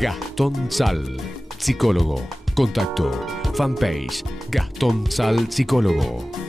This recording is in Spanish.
Gastón Sal, psicólogo. Contacto. Fanpage. Gastón Sal, psicólogo.